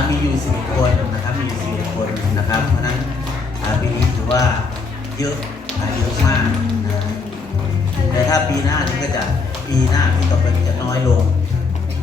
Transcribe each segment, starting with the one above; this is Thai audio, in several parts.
อะมีอยู่สิบคนนะครับมีอยู่สิบคนนะครับเพราะฉะนั้นปีนี้ถือว่าเยอะอาเยอะมากนะแต่ถ้าปีหน้านี่ก็จะปีหน้าที่ต่อไปจะน้อยลง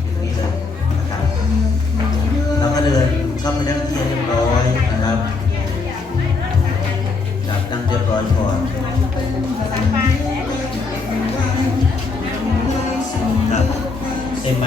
อย่างนี้เลยนะครับเราก็เดินเข้าไปนั่งที่เรียบร้อยนะครับจับนั่งเรียบร้อยก่อนครับเต็มไหม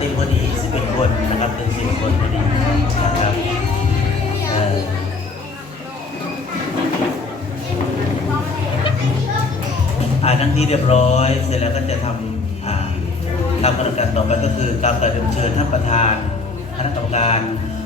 เต็มพอดีสิบเอ็ดคนนะครับเต็มสิบคนพอดีนะครับเอ่ออานั่งที่เรียบร้อย เสร็จแล้วก็จะทำอ่าตามกระบวนการต่อไปก็คือการประเดิมเชิญท่านประธานคณะกรรมการ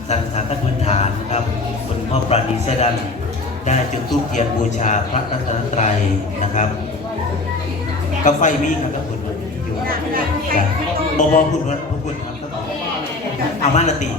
สถานสานตั้งพื้นฐานนะครับคุณพ่อปราณีเสดันได้จุดธูปเทียนบูชาพระรัตนตรัยนะครับ ก็ไฟมีครับก็คุณวันนี้อยู่ ครับอกคุณว่าพวกคุณครับเอาบ้านละตี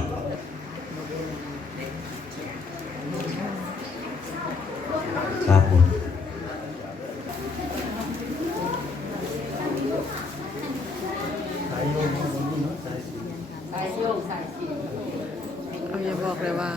ครับผม เอาอย่าบอกเลยว่า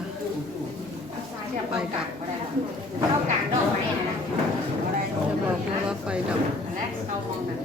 ไปกัน เข้ากลางดอกไม้นะ อย่าบอกเลยว่าไฟดับ และเข้ามองนะ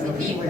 สิบีบไว้ ใจกันผู้ดีบ่มีข้อขอแต่ลูกนี้ได้ตัดสินใจให้แน่วแน่ บรรยากาศ สายสาไม่หรือสายอาชีพกะก็แพ้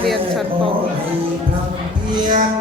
เรียนชั้นปขอให้พลังเพียร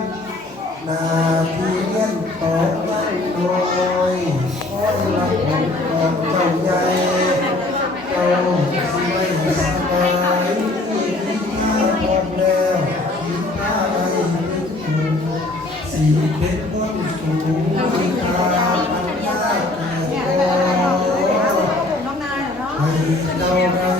หนาที่เล่นต่อได้โดยคอยรับของเจ้าใหญ่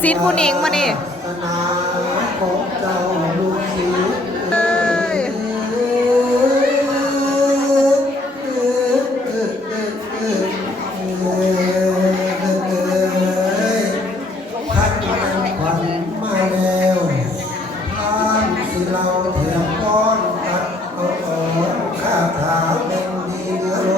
ซีดคุณเองมาเนี่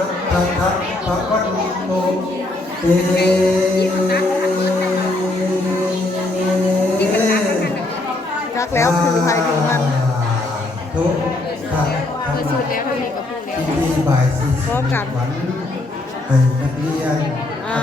ะทะทะพระวันโตเตรักแล้วคือภัยคือมัน บ่ายสี่พร้อมกันวันให้นักเรียนอ่า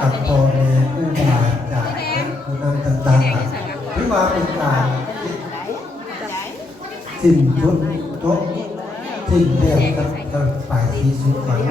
กับพ่อแม่ผู้บาจากผู้นำต่างๆที่มาเป็นการสิ้นชุดจบสิ้นเรียนกันกันไปที่สุดฝัน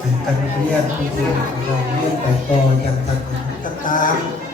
ให้กันเรียนที่สุดเราเรียนไปต่ออย่างต่างๆ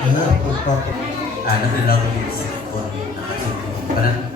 เออผมก็อ่านักเรียนเรามีสิบคนนะครับสิบคนเพราะฉะนั้น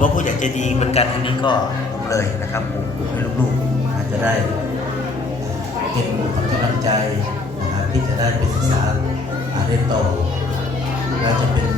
อ่าผู้ใหญ่ใจดีเหมือนกันทีนี้ก็ผมเลยนะครับปลูกให้ลูกๆอาจจะได้เป็นความกำลังใจนะครับที่จะได้ไปศึกษาเรียนต่อแล้วจะเป็น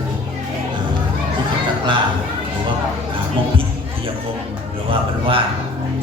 ที่ฝึกนักล่าหรือว่าอ่ามงพิษทยาคมหรือว่าบรรวา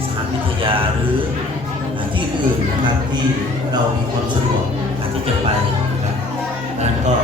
สถานวิทยาหรือที่อื่นนะครับที่เรามีความสะดวกที่จะไปนะครับนั่นก็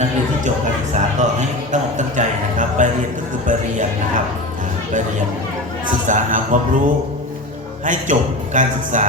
นักเรียนที่จบการศึกษาก็ให้ตั้งอกตั้งใจนะครับ ไปเรียนก็คือไปเรียนนะครับไปเรียนศึกษาหาความรู้ ให้จบการศึกษา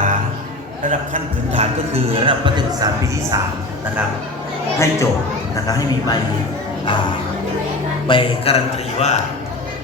ระดับขั้นพื้นฐานก็คือระดับมัธยมศึกษาปีที่สามนะครับให้จบนะครับให้มีใบใบการันตีว่า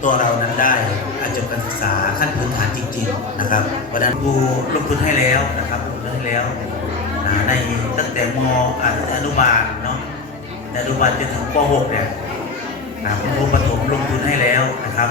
ตัวเรานั้นได้อาจบการศึกษาขั้นพื้นฐานจริง ๆ นะครับวันนั้นครูลงทุนให้แล้วนะครับลงทุนให้แล้วในตั้งแต่มออนุบาลเนาะ แต่อนุบาลจนถึงป .6 เนี่ยนะคุณครูปฐมลงทุนให้แล้วนะครับ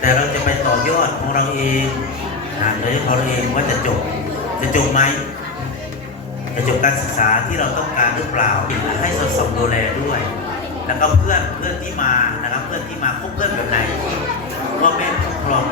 แต่เราจะไปต่อยอดของเราเองนะโดยเฉพาะเราเองว่าจะจบ จะจบไหมจะจบการศึกษาที่เราต้องการหรือเปล่าให้สอดส่องดูแลด้วย แล้วก็เพื่อนเพื่อนที่มานะครับ เพื่อนที่มาพบเพื่อนแบบไหนพ่อแม่ผู้ปกครอง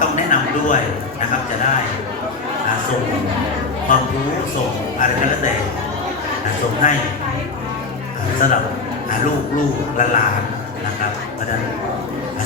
ต้องแนะนำด้วยนะครับจะได้ส่งความรู้ส่งอะไรก็แล้วแต่ส่งให้ สำหรับลูกลูกหลานนะครับเพราะฉะนั้น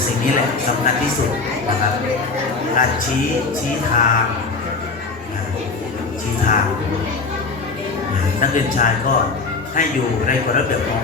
สิ่งนี้แหละสำคัญที่สุดนะครับการชี้ชี้ทางชี้ทางนักเรียนชายก็ให้อยู่ในกฎระเบียบของ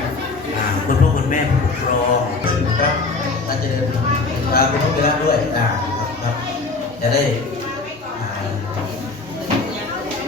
คุณพ่อคุณแม่ผู้ปกครองครับอาจะเดินตามคุณพ่อคุณแม่ด้วยอ่าครับครับจะได้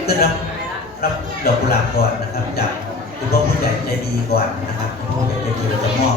ขึ้นรับรับดอกกุหลาบก่อนนะครับจาก คุณพ่อผู้ใหญ่ใจดีก่อนนะครับคุณพ่อผู้ใหญ่ใจดีเราจะมอบ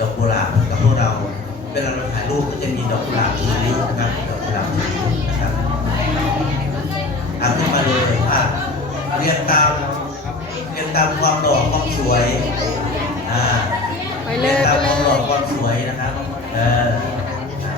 ดอกกุหลาบกับพวกเราเวลาเราถ่ายรูปก็จะมีดอกกุหลาบสีนี้นะครับดอกกุหลาบสีนี้นะครับเอาขึ้นมาเลยอะเรียงตามเรียงตามความหล่อความสวยอ่าไปเลเรียยงไปตามเลความหล่อยความสวยนะครับเออ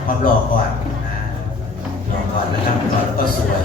ความหล่อก่อนอ่าหล่อก่อนนะครับหล่อแล้วก็สวย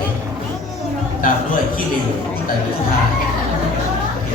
ตามด้วยขี้เหร่ที่แต่งยุทธาขี้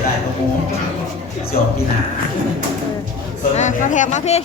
ไร่ประมูเสี่ยวปีหนาส่วนอะนี้เขาแถมมาพี่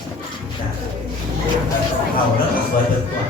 เขาเริ่มสวยเกินตัว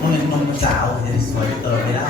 มึงเป็นนมสาวจะสวยเกินไม่ได้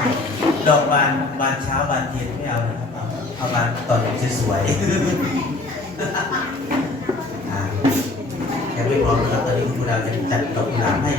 ดอกบานบานเช้าบานเย็นไม่เอานะครับเอาเอาบานตอนสวยๆอ่ายังไม่พร้อมนะครับตอนนี้คุณครูดาวจะจัดดอกกุหลาบให้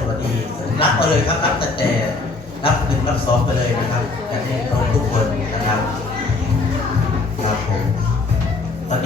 สวัสดีรับมาเลยครับรับแต่แต่รับหนึ่งรับสองไปเลยนะครับอยากให้พร้อมทุกคน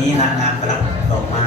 นี้นางามกำลังดอกไม้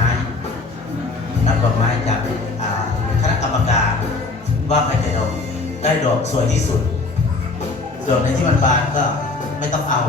นำดอกไม้จากคณะกรรมการว่าใครจะดอกได้ดอกสวยที่สุดส่วนในที่มันบานก็ไม่ต้องเอา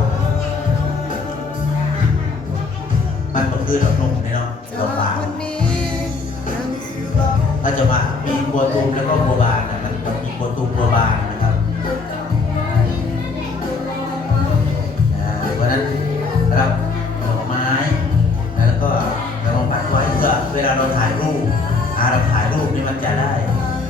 มันก็คือดอกนุ่มนี่เนาะดอกบานถ้าจะมามีบัวตูมแล้วก็บัวบานนะมันมีบัวตูมบัวบาน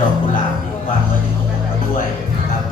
ดอกกุหลาบวางไว้ในของเราด้วยนะครับ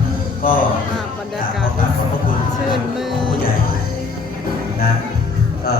ก็อ่าบรรยากาศขอกราบขอบพระคุณผู้ใหญ่นะก็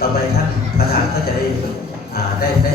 ต่อไปท่านประธานก็จะได้ได้ได้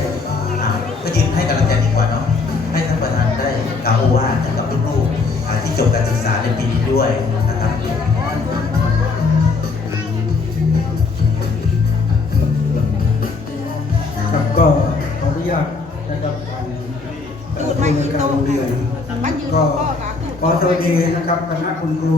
ก็ยืนให้กำลังใจดีกว่าเนาะให้ท่านประธานได้กล่าวโอวาให้กับลูกๆที่จบการศึกษาในปีนี้ด้วยนะครับครับก็ขออนุญาตนะครับ ทางเอ่อผู้ในวยการโรงเรียนก็ขอสวัสดีนะครับคณะคุณครู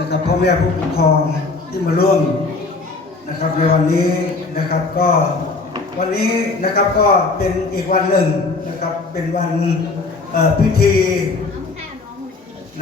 นะครับพ่อแม่ผู้ปกครองที่มาร่วมนะครับในวันนี้นะครับก็วันนี้นะครับก็เป็นอีกวันหนึ่งนะครับเป็นวันเอ่อพิธี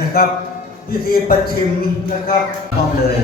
นะครับพิธีประชิมนะครับพร้อมเลย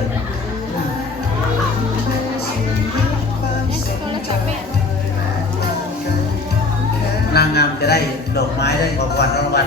ามจะได้ดอกไม้ได้ของขวัญรางวัล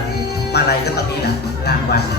มาลัยก็ตอนนี้แหละงานวันอ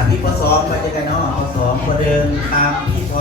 ะพี่ปสองไปเจอกันเนาะปสองพอเดินตามพี่ป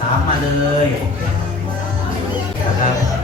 สามมาเลยนะครับ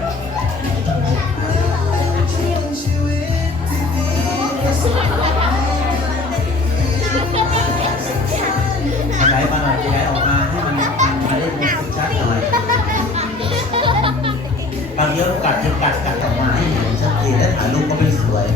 กัดจะกัดกัดออกมาให้เห็นชัดเจนและถ่ายรูปก็ไม่สวย